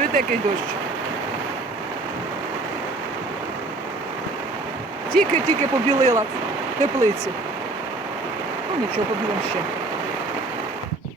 Чуєте, який дощ? Тільки-тільки побілила теплицю. Ну нічого, побілимо ще.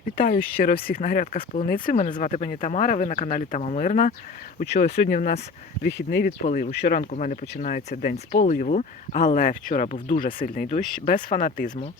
Вітаю щиро всіх на грядках з полуницею. Мене звати пані Тамара, ви на каналі Тама Мирна. Учора сьогодні в нас вихідний від поливу. Щоранку в мене починається день з поливу, але вчора був дуже сильний дощ, без фанатизму.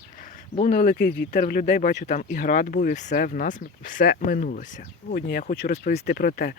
Був невеликий вітер в людей, бачу, там і град був, і все в нас все минулося. Сьогодні я хочу розповісти про те,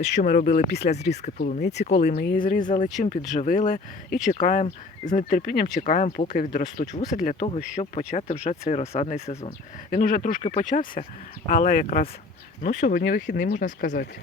що ми робили після зрізки полуниці, коли ми її зрізали, чим підживили, і чекаємо з нетерпінням чекаємо, поки відростуть вуса для того, щоб почати вже цей розсадний сезон. Він уже трошки почався, але якраз ну, сьогодні вихідний, можна сказати.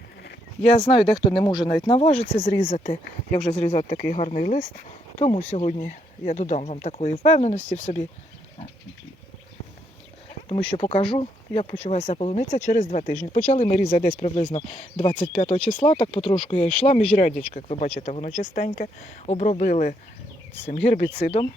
Я знаю, дехто не може навіть наважитися зрізати. Я вже зрізав такий гарний лист, тому сьогодні я додам вам такої впевненості в собі. Тому що покажу, як почувається полуниця через два тижні. Почали ми різати десь приблизно 25 числа, так потрошку я йшла між рядячка, як ви бачите, воно чистеньке. Обробили цим гербіцидом.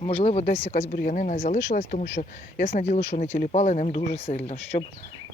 Можливо, десь якась бур'янина і залишилась, тому що ясне діло, що не тіліпали ним дуже сильно, щоб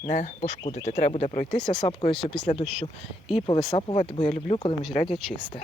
не пошкодити. Треба буде пройтися сапкою після дощу і повисапувати, бо я люблю, коли міжрядя чисте.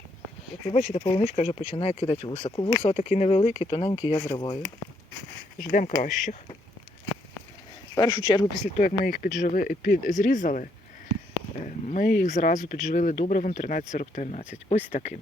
Як ви бачите, полуничка вже починає кидати вуса. Вуса такі невеликі, тоненькі, я зриваю. Ждемо кращих. В першу чергу, після того, як ми їх підживи, під, зрізали, е, ми їх зразу підживили добривом 13-40-13. Ось таким.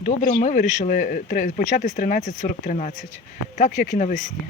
Добре, ми вирішили е, почати з 13-40-13, так як і навесні.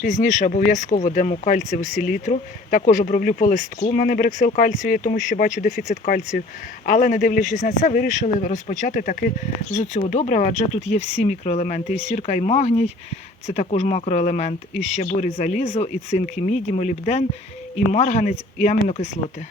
Пізніше обов'язково дамо кальцію селітру. Також оброблю по листку. У мене брексил кальцію є, тому що бачу дефіцит кальцію. Але не дивлячись на це, вирішили розпочати таки з цього добрива, адже тут є всі мікроелементи: і сірка, і магній, це також макроелемент, і ще борі залізо, і цинк, і мідь, і молібден, і марганець, і амінокислоти.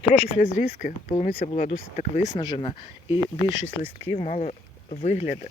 Трошки після зрізки полуниця була досить так виснажена, і більшість листків мало вигляд,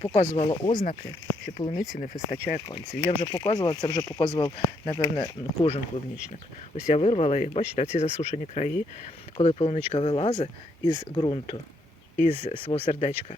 показувала ознаки, що полуниці не вистачає кальцію. Я вже показувала, це вже показував, напевне, кожен клубнічник. Ось я вирвала їх, бачите, оці засушені краї, коли полуничка вилазить із ґрунту, із свого сердечка.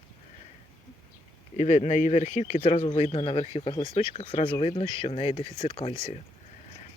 І на її верхівці зразу видно на верхівках листочках, зразу видно, що в неї дефіцит кальцію.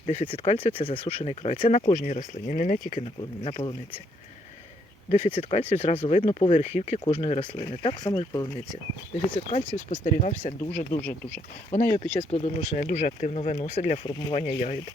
Дефіцит кальцію це засушений край. Це на кожній рослині, не, тільки на полуниці. Дефіцит кальцію зразу видно по верхівці кожної рослини. Так само і полуниці. Дефіцит кальцію спостерігався дуже-дуже дуже. Вона його під час плодоношення дуже активно виносить для формування ягід.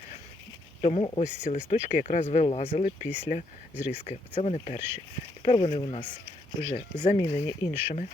Тому ось ці листочки якраз вилазили після зрізки. Це вони перші. Тепер вони у нас вже замінені іншими.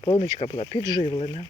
Полуничка була підживлена.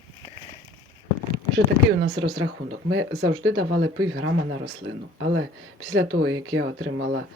Вже такий у нас розрахунок. Ми завжди давали пів грама на рослину. Але після того, як я отримала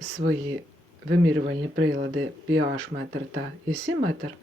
свої вимірювальні прилади pH метр та EC метр,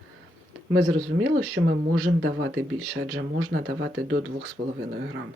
ми зрозуміли, що ми можемо давати більше, адже можна давати до 2,5 грам.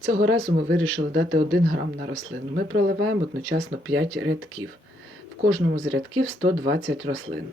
Цього разу ми вирішили дати 1 грам на рослину. Ми проливаємо одночасно 5 рядків. В кожному з рядків 120 рослин.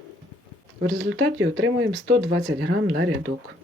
В результаті отримуємо 120 грам на рядок.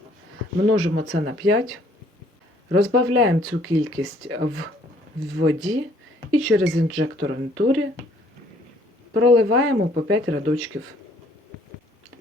Множимо це на 5, розбавляємо цю кількість в в воді і через інжектор вентурі проливаємо по 5 рядочків.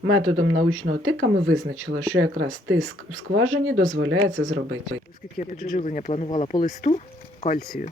Методом научного тика ми визначили, що якраз тиск в скважині дозволяє це зробити. Оскільки я підживлення планувала по листу кальцію,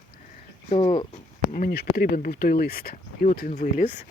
то мені ж потрібен був той лист. І от він виліз.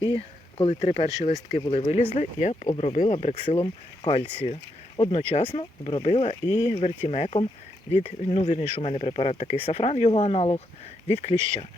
І коли три перші листки були вилізли, я обробила брексилом кальцію. Одночасно обробила і вертімеком від, ну вірніше, у мене препарат такий сафран, його аналог, від кліща.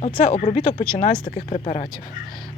Оце обробіток починає з таких препаратів.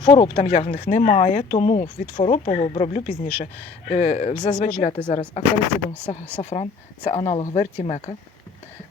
Хвороб там явних немає, тому від хворобого оброблю пізніше. Е, Зазвичай зараз акарицидом сафран, це аналог вертімека.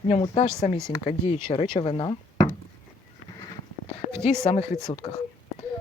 В ньому та ж самісінька діюча речовина в тих самих відсотках.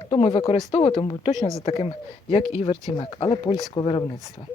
Тому використовуватиму точно за таким, як і вертімек, але польського виробництва.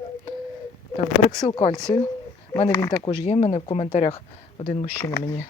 Так, брексил кальцію. У мене він також є. У мене в коментарях один мужчина мені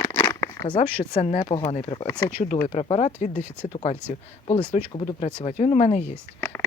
казав, що це непоганий препарат. Це чудовий препарат від дефіциту кальцію. По листочку буду працювати. Він у мене є.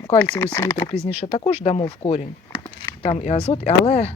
Кальцієву селітру пізніше також дамо в корінь. Там і азот, але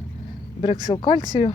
брексил кальцію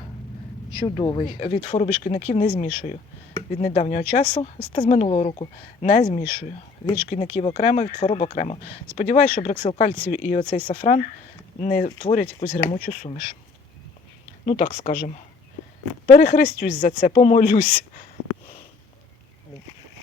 чудовий. Від хвороби шкідників не змішую. Від недавнього часу, з минулого року, не змішую. Від шкідників окремо, від хвороб окремо. Сподіваюся, що брексил кальцію і оцей сафран не творять якусь гремучу суміш. Ну так скажемо. Перехрестюсь за це, помолюсь.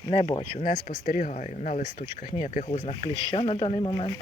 Не бачу, не спостерігаю на листочках ніяких ознак кліща на даний момент.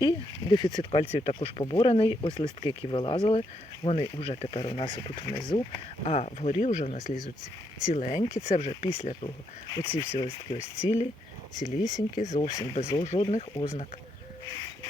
І дефіцит кальцію також поборений. Ось листки, які вилазили, вони вже тепер у нас тут внизу, а вгорі вже у нас лізуть ціленькі. Це вже після того. Оці всі листки ось цілі, цілісінькі, зовсім без жодних ознак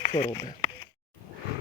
хвороби.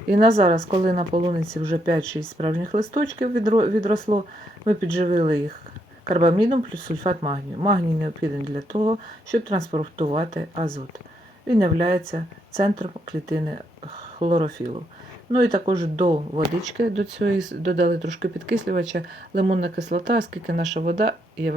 І на зараз, коли на полуниці вже 5-6 справжніх листочків відросло, ми підживили їх карбамідом плюс сульфат магнію. Магній необхідний для того, щоб транспортувати азот. Він є центром клітини хлорофілу. Ну і також до водички до цієї додали трошки підкислювача, лимонна кислота, оскільки наша вода є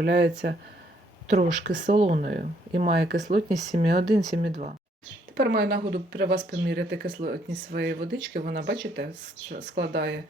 трошки солоною і має кислотність 7,1-7,2. Тепер маю нагоду при вас поміряти кислотність своєї водички. Вона, бачите, складає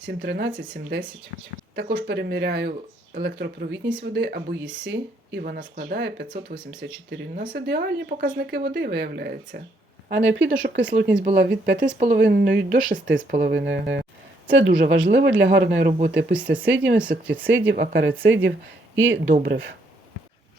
7,13, 7,10. Також переміряю електропровідність води або ЄСі, і вона складає 584. У нас ідеальні показники води виявляється. А необхідно, щоб кислотність була від 5,5 до 6,5. Це дуже важливо для гарної роботи пестицидів, інсектицидів, акарицидів і добрив.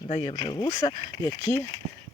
Дає вже вуса, які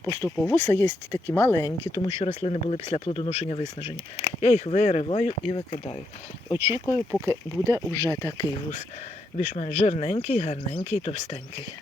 поступово вуса є такі маленькі, тому що рослини були після плодоношення виснажені. Я їх вириваю і викидаю. Очікую, поки буде вже такий вус. Більш-менш жирненький, гарненький, товстенький.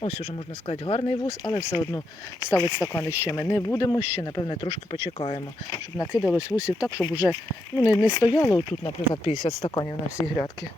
Ось уже можна сказати гарний вуз, але все одно ставити стакани ще ми не будемо, ще, напевне, трошки почекаємо, щоб накидалось вусів так, щоб уже ну, не, не стояло тут, наприклад, 50 стаканів на всі грядки.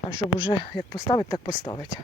А щоб уже як поставити, так поставити.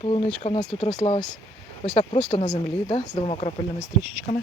Полуничка в нас тут росла ось. Ось так просто на землі, да? з двома крапельними стрічечками.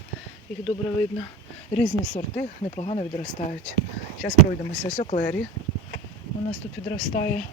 Їх добре видно. Різні сорти непогано відростають. Зараз пройдемося. Ось оклері. У нас тут відростає.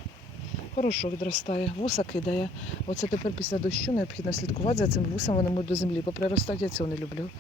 Хорошо відростає, вуса кидає. Оце тепер після дощу необхідно слідкувати за цим вусом, вони можуть до землі поприростати, я цього не люблю.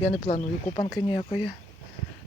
Я не планую купанки ніякої.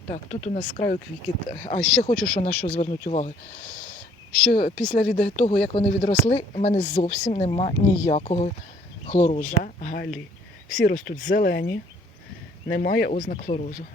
Так, тут у нас з краю квіки. А ще хочу, що на що звернути увагу. Що після від того, як вони відросли, в мене зовсім нема ніякого хлорозу. Взагалі. Всі ростуть зелені, немає ознак хлорозу.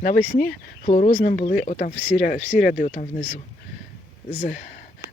Навесні хлорозним були отам всі, всі ряди отам внизу.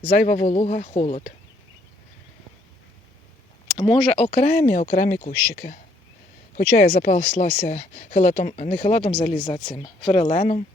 Зайва волога, холод. Може, окремі, окремі кущики. Хоча я запаслася хелатом, не хелатом заліза, а цим фереленом.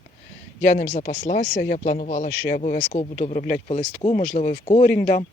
Я ним запаслася, я планувала, що я обов'язково буду обробляти по листку, можливо, і в корінь дам.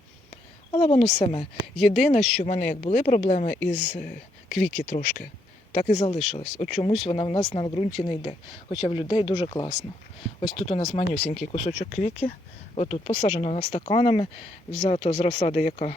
Але воно саме. Єдине, що в мене як були проблеми із е, квіки трошки, так і залишилось. От чомусь вона в нас на ґрунті не йде. Хоча в людей дуже класно. Ось тут у нас манюсінький кусочок квіки. Отут посаджено на стаканами, взято з розсади, яка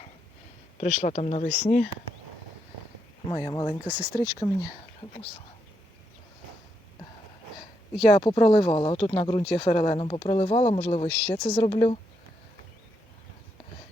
прийшла там навесні. Моя маленька сестричка мені привозила. Я попроливала, отут на ґрунті я фереленом попроливала, можливо, ще це зроблю.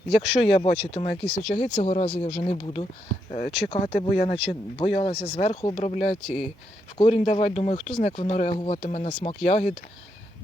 Якщо я бачитиму якісь очаги, цього разу я вже не буду е, чекати, бо я наче боялася зверху обробляти і в корінь давати. Думаю, хто знає, як воно реагуватиме на смак ягід,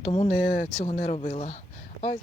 тому не, цього не робила. А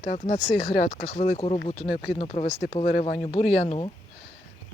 так, на цих грядках велику роботу необхідно провести по вириванню бур'яну,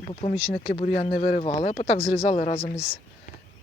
бо помічники бур'ян не виривали, а потак зрізали разом із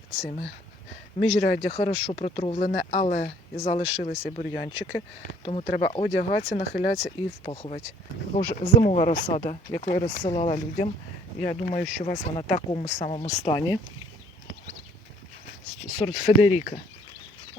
цими. Міжряддя хорошо протровлене, але залишилися бур'янчики, тому треба одягатися, нахилятися і впахувати. Також зимова розсада, яку я розсилала людям. Я думаю, що у вас вона в такому самому стані. Сорт Федеріка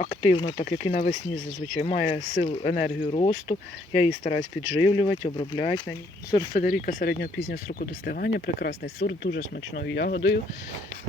активно, так як і навесні зазвичай, має силу енергію росту. Я її стараюсь підживлювати, обробляти на ній. Сорт Федеріка середнього пізнього сроку достигання, прекрасний сорт, дуже смачною ягодою.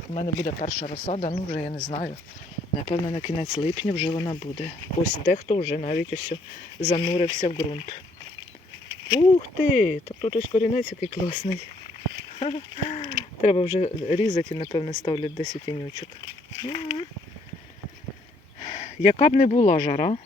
У мене буде перша розсада, ну вже я не знаю. Напевно, на кінець липня вже вона буде. Ось дехто вже навіть ось занурився в ґрунт. Ух ти! Так тут ось корінець який класний. Треба вже різати і, напевно, ставлять 10 тінючок. Яка б не була жара,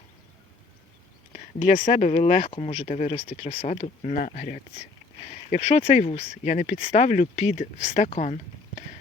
для себе ви легко можете виростити розсаду на грядці. Якщо цей вуз я не підставлю під в стакан,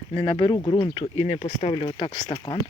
не наберу ґрунту і не поставлю отак в стакан,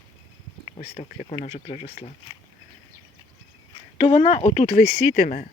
ось так, як вона вже приросла, то вона отут висітиме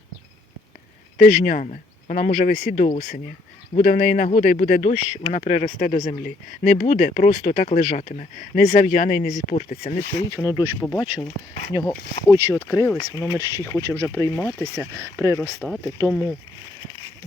тижнями. Вона може висіти до осені. Буде в неї нагода і буде дощ, вона приросте до землі. Не буде, просто так лежатиме. Не зав'яне і не зіпортиться. Не стоїть, воно дощ побачило, в нього очі відкрились, воно мерщій хоче вже прийматися, приростати. Тому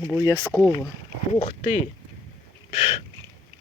Обов'язково. Ух ти.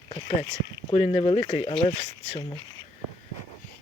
Капець. Корінь невеликий, але в цьому.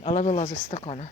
Але вилазить з стакана.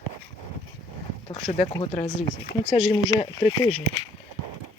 Так що декого треба зрізати. Ну це ж їм вже три тижні.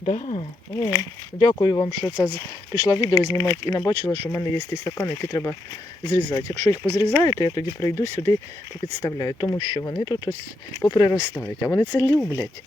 Да. О, дякую вам, що це пішла відео знімати і набачила, що в мене є ті стакани, які треба зрізати. Якщо їх позрізаю, то я тоді прийду сюди, попідставляю, тому що вони тут ось поприростають, а вони це люблять.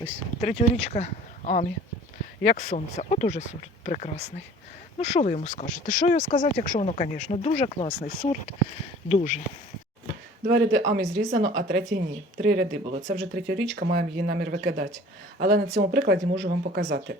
Ось третьорічка Амі. Як сонце. От уже сорт прекрасний. Ну, що ви йому скажете? Що його сказати, якщо воно, звісно, дуже класний сорт, дуже. Два ряди амі зрізано, а третій ні. Три ряди було. Це вже третьорічка, маємо її намір викидати. Але на цьому прикладі можу вам показати.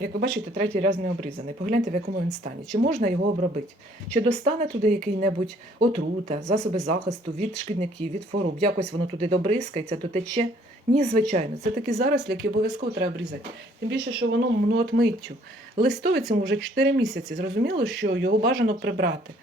Як ви бачите, третій ряд не обрізаний. Погляньте, в якому він стані. Чи можна його обробити? Чи достане туди який-небудь отрута, засоби захисту від шкідників, від хвороб? Якось воно туди добризкається, дотече? Ні, звичайно. Це такі зарослі, які обов'язково треба обрізати. Тим більше, що воно ну, от миттю. Листовицям вже 4 місяці. Зрозуміло, що його бажано прибрати.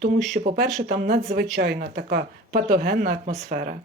Тому що, по-перше, там надзвичайна така патогенна атмосфера,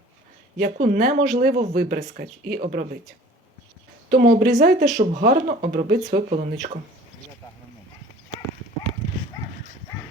яку неможливо вибризкати і обробити. Тому обрізайте, щоб гарно обробити свою полуничку.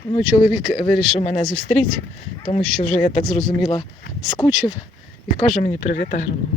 Ну, чоловік вирішив мене зустріти, тому що вже я так зрозуміла, скучив і каже мені привіт, агроном.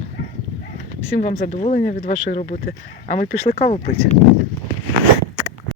Всім вам задоволення від вашої роботи, а ми пішли каву пити.